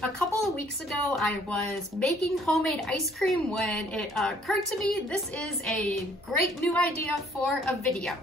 A couple of weeks ago, I was making homemade ice cream when it uh, occurred to me this is a great new idea for a video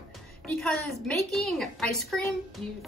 because making ice cream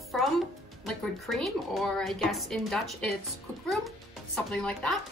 from liquid cream, or I guess in Dutch it's koekroom, something like that,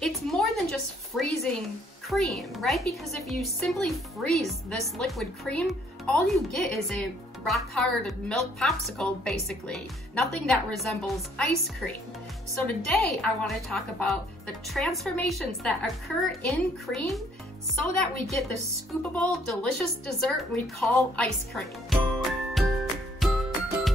it's more than just freezing cream, right? Because if you simply freeze this liquid cream, all you get is a rock hard milk popsicle, basically. Nothing that resembles ice cream. So today I wanna to talk about the transformations that occur in cream so that we get the scoopable, delicious dessert we call ice cream.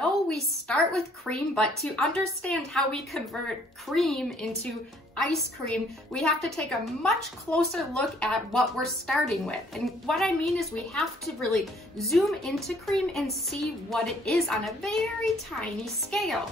Know we start with cream, but to understand how we convert cream into ice cream, we have to take a much closer look at what we're starting with. And what I mean is we have to really zoom into cream and see what it is on a very tiny scale.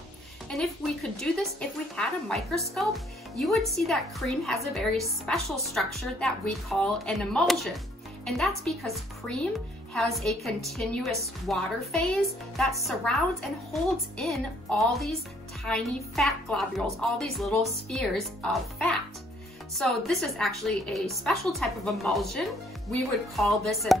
And if we could do this, if we had a microscope, you would see that cream has a very special structure that we call an emulsion. And that's because cream has a continuous water phase that surrounds and holds in all these tiny fat globules, all these little spheres of fat. So this is actually a special type of emulsion. We would call this an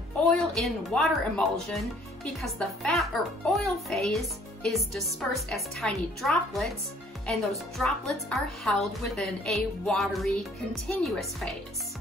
oil in water emulsion because the fat or oil phase is dispersed as tiny droplets and those droplets are held within a watery continuous phase.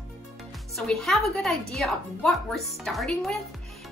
So we have a good idea of what we're starting with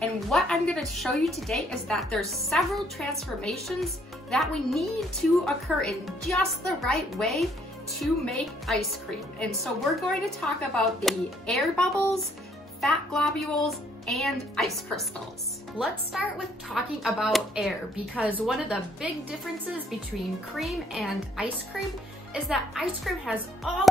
and what I'm gonna show you today is that there's several transformations that we need to occur in just the right way to make ice cream. And so we're going to talk about the air bubbles, fat globules, and ice crystals. Let's start with talking about air because one of the big differences between cream and ice cream is that ice cream has all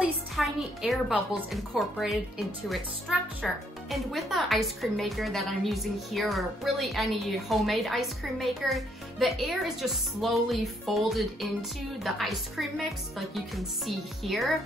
these tiny air bubbles incorporated into its structure. And with the ice cream maker that I'm using here, or really any homemade ice cream maker, the air is just slowly folded into the ice cream mix, like you can see here.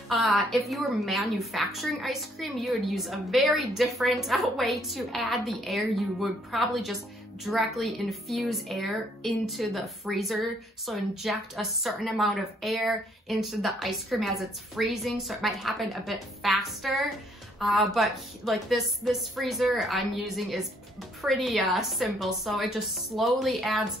Uh, if you were manufacturing ice cream, you would use a very different uh, way to add the air. You would probably just directly infuse air into the freezer. So inject a certain amount of air into the ice cream as it's freezing. So it might happen a bit faster. Uh, but like this, this freezer I'm using is pretty uh, simple. So it just slowly adds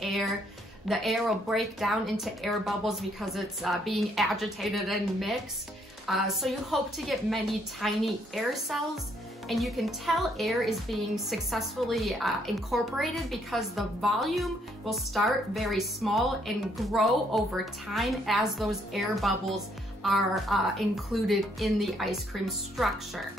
air. The air will break down into air bubbles because it's uh, being agitated and mixed. Uh, so you hope to get many tiny air cells and you can tell air is being successfully uh, incorporated because the volume will start very small and grow over time as those air bubbles are uh, included in the ice cream structure.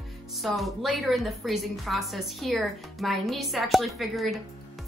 So later in the freezing process here, my niece actually figured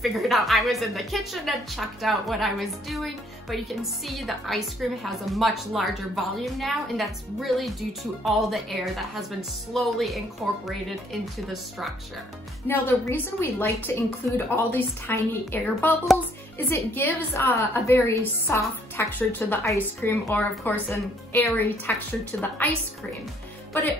figured out I was in the kitchen and checked out what I was doing, but you can see the ice cream has a much larger volume now, and that's really due to all the air that has been slowly incorporated into the structure. Now, the reason we like to include all these tiny air bubbles is it gives uh, a very soft texture to the ice cream, or of course an airy texture to the ice cream but it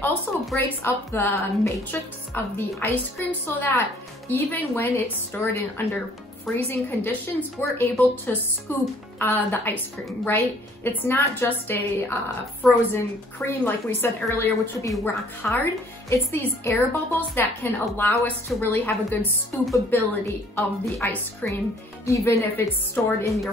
also breaks up the matrix of the ice cream so that even when it's stored in under freezing conditions, we're able to scoop uh, the ice cream, right? It's not just a uh, frozen cream like we said earlier, which would be rock hard. It's these air bubbles that can allow us to really have a good scoopability of the ice cream, even if it's stored in your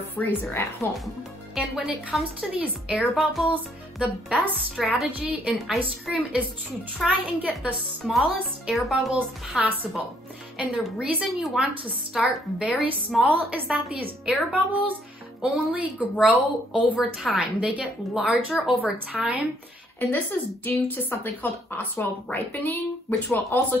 freezer at home. And when it comes to these air bubbles, the best strategy in ice cream is to try and get the smallest air bubbles possible. And the reason you want to start very small is that these air bubbles only grow over time. They get larger over time. And this is due to something called Ostwald ripening, which we'll also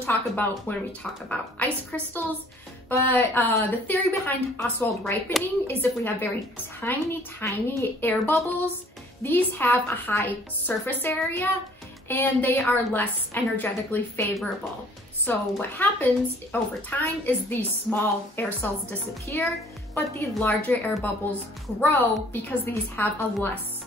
talk about when we talk about ice crystals. But uh, the theory behind Ostwald ripening is if we have very tiny, tiny air bubbles, these have a high surface area and they are less energetically favorable. So what happens over time is these small air cells disappear, but the larger air bubbles grow because these have a less,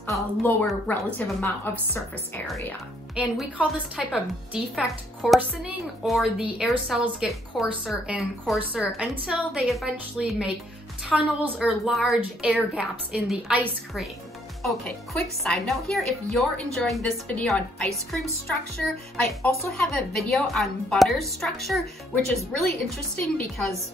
uh, lower relative amount of surface area. And we call this type of defect coarsening or the air cells get coarser and coarser until they eventually make tunnels or large air gaps in the ice cream. Okay, quick side note here, if you're enjoying this video on ice cream structure, I also have a video on butter structure, which is really interesting because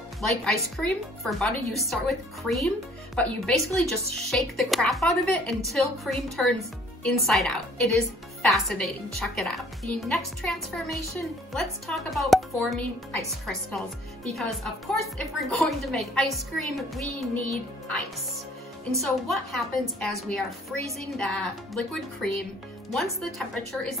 like ice cream, for butter you start with cream, but you basically just shake the crap out of it until cream turns inside out. It is fascinating, check it out. The next transformation, let's talk about forming ice crystals because of course if we're going to make ice cream, we need ice. And so what happens as we are freezing that liquid cream, once the temperature is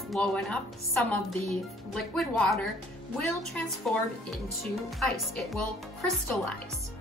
low enough, some of the liquid water will transform into ice. It will crystallize.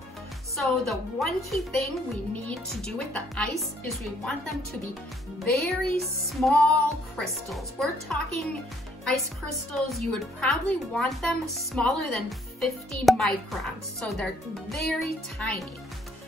So the one key thing we need to do with the ice is we want them to be very small crystals. We're talking ice crystals, you would probably want them smaller than 50 microns. So they're very tiny.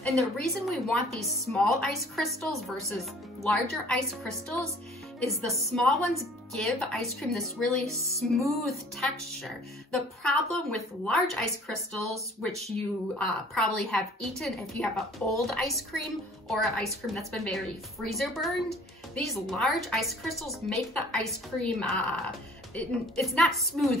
And the reason we want these small ice crystals versus larger ice crystals is the small ones give ice cream this really smooth texture. The problem with large ice crystals, which you uh, probably have eaten if you have an old ice cream or an ice cream that's been very freezer burned, these large ice crystals make the ice cream, uh, it, it's not smooth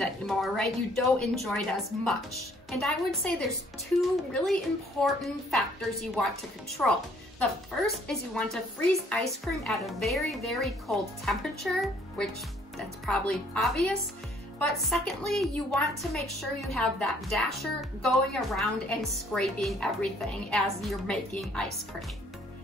anymore, right? You don't enjoy it as much. And I would say there's two really important factors you want to control. The first is you want to freeze ice cream at a very, very cold temperature, which that's probably obvious. But secondly, you want to make sure you have that dasher going around and scraping everything as you're making ice cream.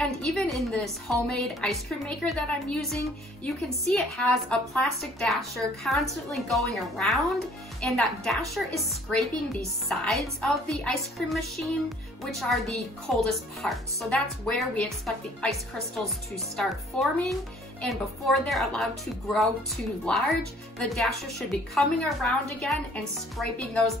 And even in this homemade ice cream maker that I'm using, you can see it has a plastic dasher constantly going around and that dasher is scraping the sides of the ice cream machine, which are the coldest parts. So that's where we expect the ice crystals to start forming. And before they're allowed to grow too large, the dasher should be coming around again and scraping those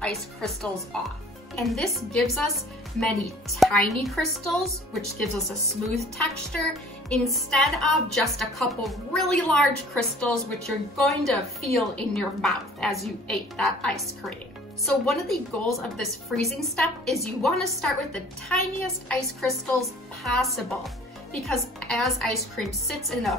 ice crystals off. And this gives us many tiny crystals, which gives us a smooth texture, instead of just a couple really large crystals, which you're going to feel in your mouth as you ate that ice cream. So one of the goals of this freezing step is you wanna start with the tiniest ice crystals possible because as ice cream sits in a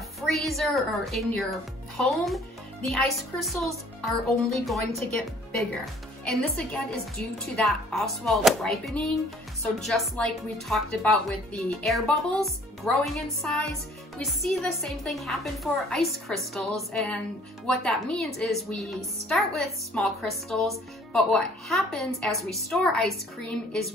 freezer or in your home, the ice crystals are only going to get bigger. And this again is due to that Ostwald ripening. So just like we talked about with the air bubbles growing in size, we see the same thing happen for ice crystals. And what that means is we start with small crystals, but what happens as we store ice cream is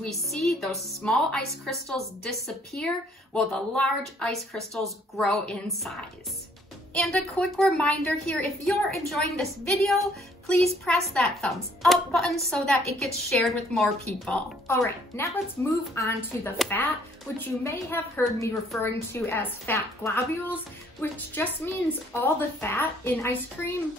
we see those small ice crystals disappear while the large ice crystals grow in size. And a quick reminder here, if you're enjoying this video, please press that thumbs up button so that it gets shared with more people. All right, now let's move on to the fat, which you may have heard me referring to as fat globules, which just means all the fat in ice cream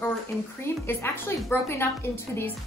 or in cream is actually broken up into these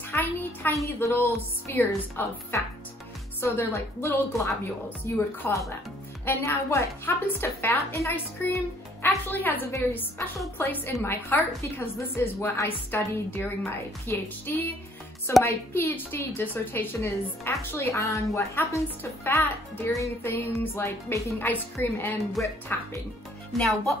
tiny, tiny little spheres of fat. So they're like little globules, you would call them. And now what happens to fat in ice cream actually has a very special place in my heart because this is what I studied during my PhD. So my PhD dissertation is actually on what happens to fat during things like making ice cream and whipped topping. Now what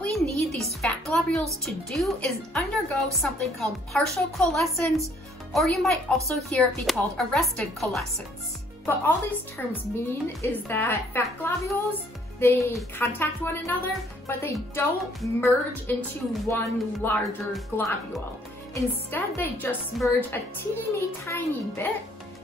we need these fat globules to do is undergo something called partial coalescence or you might also hear it be called arrested coalescence. But all these terms mean is that fat globules they contact one another, but they don't merge into one larger globule. Instead, they just merge a teeny tiny bit.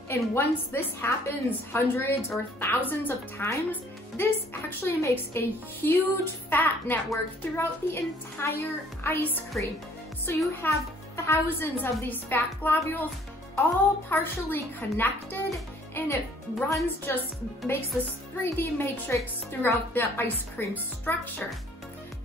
And once this happens hundreds or thousands of times, this actually makes a huge fat network throughout the entire ice cream. So you have thousands of these fat globules all partially connected and it runs just makes this 3D matrix throughout the ice cream structure.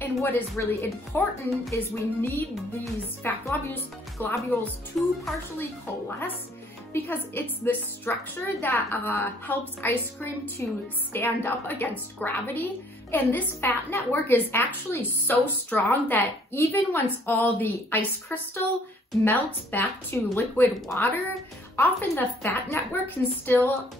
And what is really important is we need these fat globules, globules to partially coalesce because it's the structure that uh, helps ice cream to stand up against gravity. And this fat network is actually so strong that even once all the ice crystal melts back to liquid water, often the fat network can still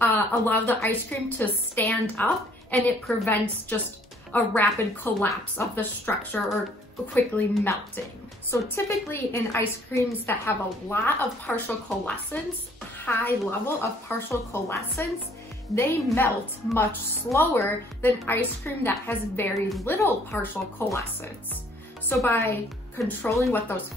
uh, allow the ice cream to stand up and it prevents just a rapid collapse of the structure or quickly melting. So typically in ice creams that have a lot of partial coalescence, high level of partial coalescence, they melt much slower than ice cream that has very little partial coalescence. So by controlling what those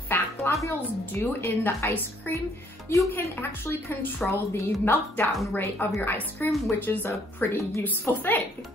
fat globules do in the ice cream, you can actually control the meltdown rate of your ice cream, which is a pretty useful thing.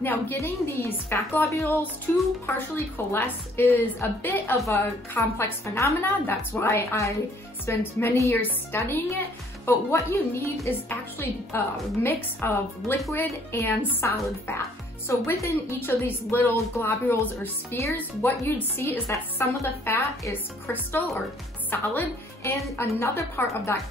Now getting these fat globules to partially coalesce is a bit of a complex phenomenon. That's why I spent many years studying it. But what you need is actually a mix of liquid and solid fat. So within each of these little globules or spheres, what you'd see is that some of the fat is crystal or solid and another part of that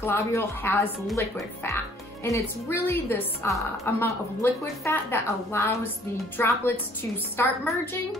globule has liquid fat. And it's really this uh, amount of liquid fat that allows the droplets to start merging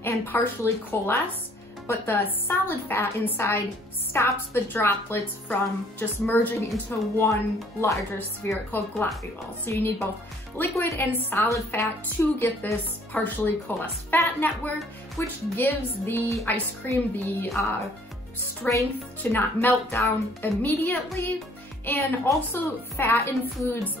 and partially coalesce but the solid fat inside stops the droplets from just merging into one larger spherical globule. So you need both liquid and solid fat to get this partially coalesced fat network, which gives the ice cream the uh, strength to not melt down immediately. And also fat in foods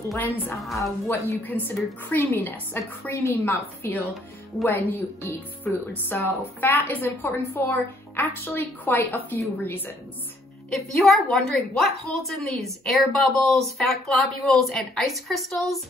lends uh, what you consider creaminess, a creamy mouthfeel when you eat food. So fat is important for actually quite a few reasons. If you are wondering what holds in these air bubbles, fat globules, and ice crystals,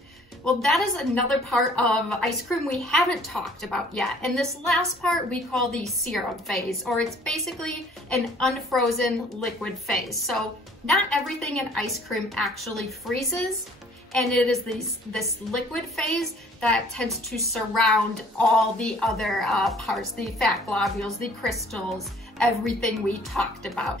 well, that is another part of ice cream we haven't talked about yet. And this last part we call the syrup phase, or it's basically an unfrozen liquid phase. So not everything in ice cream actually freezes, and it is this, this liquid phase that tends to surround all the other uh, parts, the fat globules, the crystals, everything we talked about.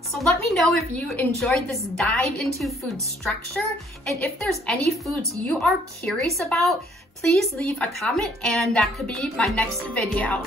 So let me know if you enjoyed this dive into food structure and if there's any foods you are curious about, please leave a comment and that could be my next video.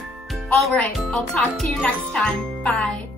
All right, I'll talk to you next time. Bye.